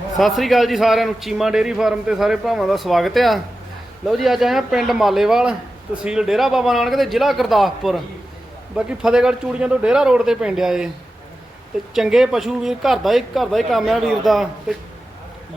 ਸਤਿ ਸ੍ਰੀ ਅਕਾਲ ਜੀ ਸਾਰਿਆਂ ਨੂੰ, ਚੀਮਾ ਡੇਰੀ ਫਾਰਮ ਤੇ ਸਾਰੇ ਭਰਾਵਾਂ ਦਾ ਸਵਾਗਤ ਆ। ਲਓ ਜੀ, ਅੱਜ ਆਇਆ ਪਿੰਡ ਮਾਲੇਵਾਲ, ਤਹਿਸੀਲ ਡੇਰਾ ਬਾਬਾ ਨਾਨਕ ਤੇ ਜ਼ਿਲ੍ਹਾ ਗੁਰਦਾਸਪੁਰ। ਬਾਕੀ ਫਤਿਹਗੜ੍ਹ ਚੂੜੀਆਂ ਤੋਂ ਡੇਰਾ ਰੋਡ ਤੇ ਪਿੰਡ ਆ ਇਹ ਤੇ ਚੰਗੇ ਪਸ਼ੂ ਵੀਰ, ਘਰ ਦਾ ਹੀ ਘਰ ਦਾ ਹੀ ਕੰਮ ਆ ਵੀਰ ਦਾ। ਤੇ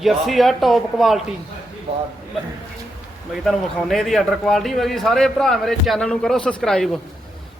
ਜਰਸੀ ਆ ਟੌਪ ਕੁਆਲਿਟੀ ਬਾਕੀ ਤੁਹਾਨੂੰ ਵਿਖਾਉਨੇ ਇਹਦੀ ਆਰਡਰ ਕੁਆਲਿਟੀ ਬਾਕੀ ਸਾਰੇ ਭਰਾ ਮੇਰੇ ਚੈਨਲ ਨੂੰ ਕਰੋ ਸਬਸਕ੍ਰਾਈਬ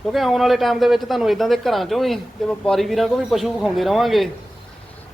ਕਿਉਂਕਿ ਆਉਣ ਵਾਲੇ ਟਾਈਮ ਦੇ ਵਿੱਚ ਤੁਹਾਨੂੰ ਇਦਾਂ ਦੇ ਘਰਾਂ ਚੋਂ ਵੀ ਤੇ ਵਪਾਰੀ ਵੀਰਾਂ ਕੋਲ ਵੀ ਪਸ਼ੂ ਵਿਖਾਉਂਦੇ ਰਵਾਂਗੇ।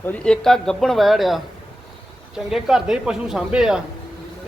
ਲਓ ਜੀ, ਇੱਕ ਆ ਗੱਬਣ ਵੈੜ ਆ। ਚੰਗੇ ਘਰ ਦੇ ਹੀ ਪਸ਼ੂ ਸਾਂਭੇ ਆ।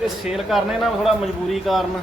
ਇਹ ਸੇਲ ਕਰਨੇ ਨਾ ਥੋੜਾ ਮਜਬੂਰੀ ਕਾਰਨ।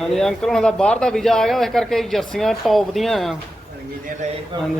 ਹਾਂਜੀ ਅੰਕਲ ਹੁਣਾਂ ਦਾ ਬਾਹਰ ਦਾ ਵੀਜ਼ਾ ਆ ਗਿਆ ਇਸ ਕਰਕੇ ਜਰਸੀਆਂ ਟੌਪ ਦੀਆਂ ਆ। ਹਾਂਜੀ,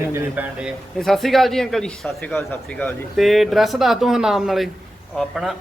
ਹਾਂਜੀ। ਇਹ ਸਤਿ ਸ਼੍ਰੀ ਅਕਾਲ ਜੀ ਅੰਕਲ ਜੀ। ਸਤਿ ਸ਼੍ਰੀ ਅਕਾਲ ਸਤਿ ਸ਼੍ਰੀ ਅਕਾਲ ਜੀ। ਤੇ ਐਡਰੈਸ ਦੱਸ ਦਿਓ ਹਾਂ ਨਾਮ ਨਾਲੇ। ਆਪਣਾ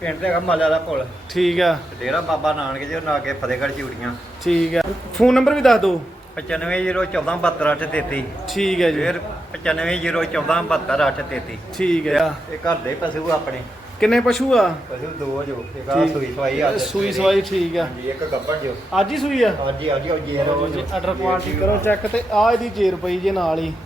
ਪਿੰਡ ਦੇ ਹੈਗਾ ਮਾਲਾ ਦਾ ਪੁਲ। ਠੀਕ ਆ। ਡੇਰਾ ਬਾਬਾ ਨਾਨਕ ਜੀ ਉਹਨਾਂ ਅੱਗੇ ਫਤਿਹਗੜ੍ਹ ਚੂੜੀਆਂ ਠੀਕ ਆ। ਫੋਨ ਨੰਬਰ ਵੀ ਦੱਸ ਦਿਓ। 9501472833 ਠੀਕ ਹੈ ਜੀ। ਫਿਰ 9501472833 ਠੀਕ ਆ ਇਹ ਘਰ ਦੇ ਪਸ਼ੂ ਆਪਣੇ। ਕਿੰਨੇ ਪਸ਼ੂ ਆ? ਪਸ਼ੂ ਦੋ ਜੋ ਇੱਕ ਠੀਕ। ਸੂਈ ਸਵਾਈ ਆ ਸੂਈ ਸਵਾਈ ਠੀਕ ਆ। ਹਾਂਜੀ ਇੱਕ ਗੱਬੜ ਜੋ। ਅੱਜ ਹੀ ਸੂਈ ਆ? ਹਾਂਜੀ ਹਾਂਜੀ ਉਹ ਜੇਰ ਉਹ ਜੋ ਆਰਡਰ ਕੁਆਲਿਟੀ ਕਰੋ ਚੈੱਕ ਤੇ ਆ ਇਹਦੀ ਜੇਰ ਪਈ ਜੇ ਨਾਲ ਹੀ।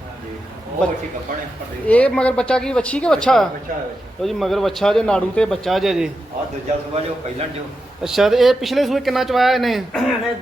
ਹਾਂਜੀ ਉਹ ਬੱਚੀ ਗੱਬੜ ਹੈ ਇਹ ਮਗਰ ਬੱਚਾ ਕੀ ਵੱਛੀ ਕਿ ਬੱਚਾ ਬੱਚਾ ਲਓ ਜੀ ਮਗਰ ਬੱਚਾ ਜੇ ਨਾੜੂ ਤੇ ਬੱਚਾ ਜੇ ਜੀ। ਆ ਦੂਜਾ ਸੁਬਾ ਜੋ ਪਹਿਲਾਂ ਜੋ। ਅੱਛਾ ਤੇ ਇਹ ਪਿਛਲੇ ਸੂਏ ਕਿੰਨਾ ਚਵਾਇਆ ਇਹਨੇ? ਇਹਨੇ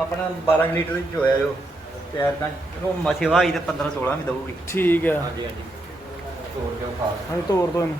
ਆਪਣਾ 12 ਲੀਟਰ ਵਿੱਚ ਹੋਇਆ ਜੋ ਤੇ ਇਦਾਂ ਉਹ ਮਸੇਵਾ ਹੀ ਤੇ 15 16 ਵੀ ਦਊਗੀ। ਠੀਕ ਆ ਹਾਂਜੀ ਹਾਂਜੀ। ਤੋੜ ਕੇ ਖਾ ਹਾਂਜੀ ਤੋੜ ਦੋ ਇਹਨੂੰ।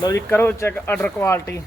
ਲਓ ਜੀ ਕਰੋ ਚੈੱਕ ਆਰਡਰ ਕੁਆਲਿਟੀ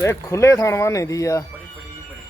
ਇਹ ਖੁੱਲੇ ਥਾਣਵਾ ਨਹੀਂ ਦੀ ਆ। ਬੜੀ ਬੜੀ ਬੜੀ।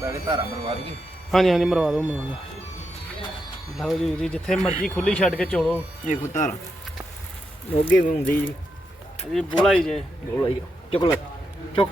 ਬੈਗੇ ਧਾਰਾ ਮਰਵਾ ਦਈਏ। ਹਾਂਜੀ ਹਾਂਜੀ ਮਰਵਾ ਦਿਓ ਮਰਵਾ ਦਿਓ। ਲਓ ਜੀ ਜੀ ਜਿੱਥੇ ਮਰਜ਼ੀ ਖੁੱਲੀ ਛੱਡ ਕੇ ਚੋਲੋ। ਇਹ ਖੁ ਧਾਰਾ। ਮੋਗੇ ਹੁੰਦੀ ਜੀ। ਜੀ ਬੋਲਾ ਹੀ ਜੇ। ਬੋਲਾ ਜੀ ਚੁੱਕ ਲੈ। ਚੁੱਕ।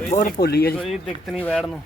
ਬਹੁਤ ਭੁੱਲੀ ਹੈ ਜੀ। ਕੋਈ ਦਿੱਕਤ ਨਹੀਂ ਵੈੜ ਨੂੰ।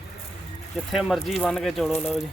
ਜਿੱਥੇ ਮਰਜ਼ੀ ਬੰਨ ਕੇ ਚੋਲੋ ਲਓ ਜੀ।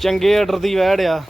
ਚੰਗੇ ਆਰਡਰ ਦੀ ਵੈੜ ਆ।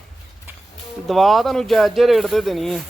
ਦਵਾ ਤੁਹਾਨੂੰ ਜਾਇਜ਼ ਰੇਟ ਤੇ ਦੇਣੀ ਹੈ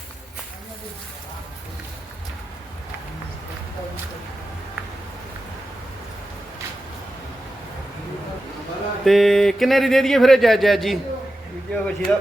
ਤੇ ਕਿੰਨੇ ਦੀ ਦੇ ਦਈਏ ਫਿਰ ਇਹ ਜਾਇਜ਼ ਜਾਇਜ਼ ਜੀ? ਵੀਡੀਓ ਵਛੀ ਦਾ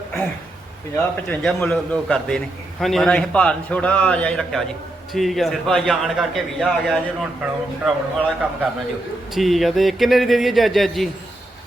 50 55 ਮੁੱਲ ਲੋਕ ਕਰਦੇ ਨੇ। ਹਾਂਜੀ, ਪਰ ਹਾਂਜੀ। ਅਸੀਂ ਭਾਰ ਛੋੜਾ ਜਿਹਾ ਹੀ ਰੱਖਿਆ ਜੀ। ਠੀਕ ਆ। ਸਿਰਫ ਆ ਜਾਣ ਕਰਕੇ ਵੀਜ਼ਾ ਆ ਗਿਆ ਜੀ ਹੁਣ ਫੜਾਉਣ ਡਰਾਉਣ ਵਾਲਾ ਕੰਮ ਕਰਨਾ ਜੋ ਠੀਕ ਆ ਤੇ ਕਿੰਨੇ ਦੀ ਦੇ ਦਈਏ ਜਾਇਜ਼ ਜਾਇਜ਼ ਜੀ?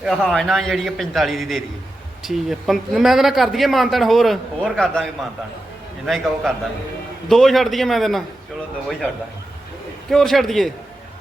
ਇਹ ਹਾਂ ਨਾ ਜਿਹੜੀ 45 ਦੀ ਦੇ ਦਈਏ। ਠੀਕ ਹੈ ਪੰਤ- ਮੈਂ ਤਾਂ ਨਾ ਕਰ ਦਈਏ ਮਾਨਤਨ ਹੋਰ? ਹੋਰ ਕਰ ਦਾਂਗੇ ਮਾਨਤਾ ਜਿੰਨਾ ਹੀ ਕਹੋ ਕਰ ਦਾਂਗੇ। ਦੋ ਛੱਡ ਦਈਏ ਮੈਂ ਤਾਂ ਨਾ ਚਲੋ ਦੋ ਹੀ ਛੱਡ ਦਾਂਗੇ। ਕਿ ਹੋਰ ਛੱਡ ਦਈਏ?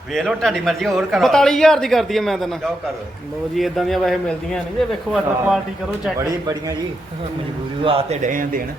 ਵੇਖ ਲਓ ਤੁਹਾਡੀ ਮਰਜ਼ੀ ਹੋਰ ਕਰੋ। 42000 ਦੀ ਕਰ ਦਈਏ ਮੈਂ ਤਾਂ ਨਾ ਜਾਓ ਕਰੋ। ਲੋ ਜੀ ਇਦਾਂ ਦੀਆਂ ਵੈਸੇ ਮਿਲਦੀਆਂ ਨਹੀਂ। ਜੇ ਵੇਖੋ ਆਰਡਰ ਕੁਆਲਿਟੀ ਕਰੋ ਚੈੱਕ ਬੜੀ ਬੜੀਆਂ ਜੀ। ਮਜਬੂਰੀ ਵਾਸਤੇ ਡੇ ਆਂ ਦੇਣ।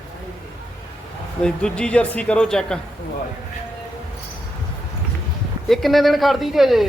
ਦੂਜੀ ਜਰਸੀ ਕਰੋ ਚੈੱਕ ਇਹ ਕਿੰਨੇ ਦਿਨ ਖੜਦੀ ਜੇ ਜੇ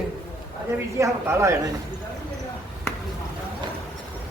ਅਜੇ ਵੀਰ ਜੀ ਹਫਤਾ ਲਾ ਜਾਣਾ ਜੀ।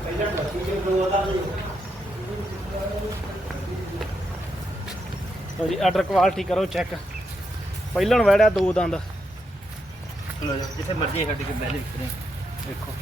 ਪਹਿਲਾਂ ਲੱਗੀ ਜੇ ਦੋ ਦਾ ਲੋ ਜੀ ਆਰਡਰ ਕੁਆਲਿਟੀ ਕਰੋ ਚੈੱਕ ਪਹਿਲਣ ਵੜਿਆ ਦੋ ਦੰਦ। ਲੋ ਜੀ, ਜਿੱਥੇ ਮਰਜ਼ੀ ਛੱਡ ਕੇ ਬਹਿ ਜਾ ਵਿਕਰੇ ਦੇਖੋ।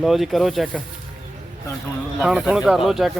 ਲੋ ਜੀ ਕਰੋ ਚੈੱਕ ਥਣ ਥਣ ਥਣ ਥਣ ਕਰ ਲਓ ਚੈੱਕ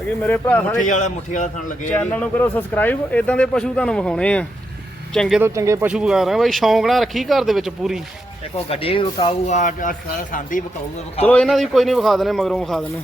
ਅਗੇ ਮੇਰੇ ਭਰਾ ਮੁੱਠੀ ਵਾਲਾ ਮੁੱਠੀ ਵਾਲਾ ਥਣ ਲੱਗੇ ਚੈਨਲ ਨੂੰ ਕਰੋ ਸਬਸਕ੍ਰਾਈਬ ਇਦਾਂ ਦੇ ਪਸ਼ੂ ਤੁਹਾਨੂੰ ਵਿਖਾਉਣੇ ਆ। ਚੰਗੇ ਤੋਂ ਚੰਗੇ ਪਸ਼ੂ ਵਿਖਾ ਰਹੇ ਬਾਈ ਸ਼ੌਂਕ ਨਾਲ ਰੱਖੀ ਘਰ ਦੇ ਵਿੱਚ ਪੂਰੀ। ਦੇਖੋ ਗੱਡੀ ਵਿਕਾਊ ਆ ਸਾਰਾ ਸੰਦੀ ਵਿਕਾਊ ਚਲੋ ਇਹਨਾਂ ਦੀ ਕੋਈ ਨਹੀਂ ਵਿਖਾ ਦਨੇ ਮਗਰੋਂ ਵਿਖਾ ਦਨੇ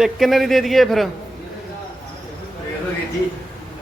ਤੇ ਕਿੰਨੇ ਦੀ ਦੇ ਦਈਏ ਫਿਰ? ਦੇਖ ਲਓ ਵੀਰ ਜੀ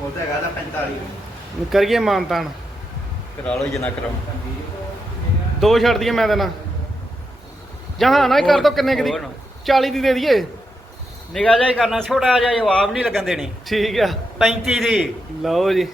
ਉਹ ਤਾਂ ਹੈਗਾ ਤਾਂ 45 ਕਰੀਏ ਮਾਨਤਾਨ ਕਰਾ ਲਓ ਜਿੰਨਾ ਕਰਾਉ। ਦੋ ਛੱਡ ਦਈਏ ਮੈਂ ਦੇਣਾ ਜਹਾਂ ਨਾ ਹੀ ਕਰ ਦੋ ਕਿੰਨੇ ਕੁ ਦੀ? ਹੋਰ ਨਾ। 40 ਦੀ ਦੇ ਦਈਏ। ਨਿਗਾਹ ਜਾਈ ਕਰਨਾ ਛੋਟਾ ਜਿਹਾ ਜਵਾਬ ਨਹੀਂ ਲੱਗਣ ਦੇਣੀ। ਠੀਕ ਆ। 35 ਦੀ। ਲਓ ਜੀ।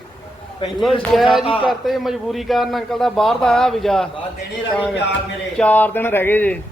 35 ਲੋ ਦੀ ਜੈ ਜੀ ਕਰਤੇ ਮਜਬੂਰੀ ਕਾਰਨ ਅੰਕਲ ਦਾ ਬਾਹਰ ਦਾ ਆਇਆ ਵੀਜ਼ਾ ਬਾਤ ਦੇਣੀ ਲੱਗੀ ਚਾਰ ਮੇਰੇ। ਚਾਰ ਦਿਨ ਰਹਿ ਗਏ ਜੇ।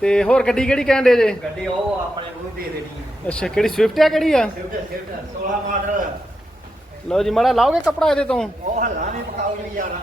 ਤੇ ਹੋਰ ਗੱਡੀ ਕਿਹੜੀ ਕਹਿੰਦੇ ਜੇ? ਗੱਡੀ ਉਹ ਆਪਣੇ ਨੂੰ ਦੇ ਦੇਣੀ ਹੈ। ਅੱਛਾ ਕਿਹੜੀ ਸਵਿਫਟ ਆ ਕਿਹੜੀ ਆ? Swift Swift 16 model. ਲਓ ਜੀ ਮਾੜਾ ਲਾਓਗੇ ਕੱਪੜਾ ਇਹਦੇ ਤੋਂ? ਉਹ ਹੱਲਾ ਨਹੀਂ ਪਕਾਉ ਜੀ ਯਾਰਾਂ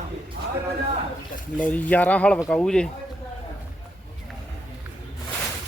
ਲਓ ਜੀ 11 ਹਲ ਵਕਾਊ ਜੇ।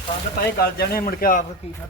ਸੰਦ ਤਾਂ ਗੱਲ ਜਾਣੇ ਮੁੜ ਕੇ ਆਪ ਕੀ ਕਰ।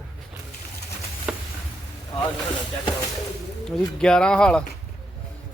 ਆ ਜੋ ਚੈੱਕ ਕਰੋ ਲਓ ਜੀ 11 ਹਲ।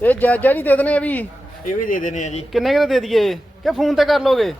ਇਹ ਜਾਇਜ਼ਾ ਜੀ ਦੇ ਦਨੇ ਆ ਵੀ? ਇਹ ਵੀ ਦੇ ਦੇਣੇ ਆ ਜੀ। ਕਿੰਨੇ ਕੁ ਦੇ ਦਈਏ? ਕਿ ਫੋਨ ਤੇ ਕਰ ਲੋਗੇ?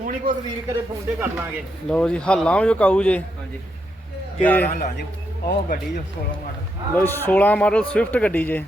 ਹੁਣ ਹੀ ਕੋਈ ਵੀਰ ਕਰੇ ਫੋਨ ਤੇ ਕਰ ਲਾਂਗੇ। ਲਓ ਜੀ ਹੱਲਾਂ ਵੀ ਵਕਾਊ ਜੇ। ਹਾਂਜੀ। ਕੇ 11 ਲਾ ਦਿਓ ਉਹ ਗੱਡੀ ਜੋ 16 ਮਾਡਲ। ਲੋ 16 ਮਾਡਲ ਸਵਿਫਟ ਗੱਡੀ ਜੇ।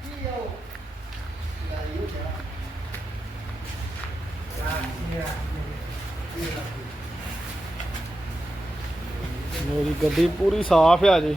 ਜੀ ਗੱਡੀ ਪੂਰੀ ਸਾਫ਼ ਆ ਜੀ।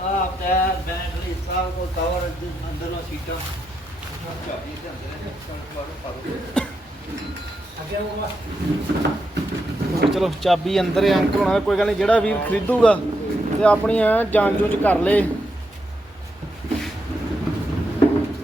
ਆ ਟਾਇਰ ਬੈਟਰੀ ਸਭ ਕੋ ਕਵਰ ਅੰਦਰੋਂ ਸੀਟਾਂ। ਤੇ ਚਲੋ, ਚਾਬੀ ਅੰਦਰ ਹੈ, ਅੰਕਲ ਹੋਣਾ, ਕੋਈ ਗੱਲ ਨਹੀਂ, ਜਿਹੜਾ ਵੀਰ ਖਰੀਦੂਗਾ ਤੇ ਆਪਣੀ ਐ ਜਾਂਚ ਜੂਚ ਕਰ ਲੇ।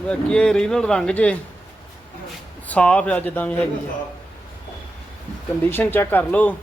ਬਾਕੀ ਇਹ ਰੀਨਲ ਰੰਗ ਜੇ? ਸਾਫ਼ ਆ, ਜਿੱਦਾਂ ਵੀ ਹੈਗੀ ਆ। ਕੰਡੀਸ਼ਨ ਚੈੱਕ ਕਰ ਲਓ।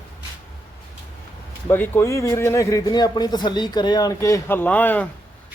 ਬਾਕੀ ਕੋਈ ਵੀ ਵੀਰ ਜਿਹਨੇ ਖਰੀਦਣੀ, ਆਪਣੀ ਤਸੱਲੀ ਕਰੇ ਆਣ ਕੇ, ਹੱਲਾ ਆ,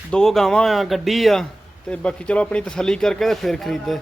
ਦੋ ਗਾਵਾਂ ਆ, ਗੱਡੀ ਆ, ਤੇ ਬਾਕੀ ਚਲੋ ਆਪਣੀ ਤਸੱਲੀ ਕਰਕੇ ਤੇ ਫਿਰ ਖਰੀਦੇ।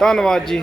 ਧੰਨਵਾਦ ਜੀ।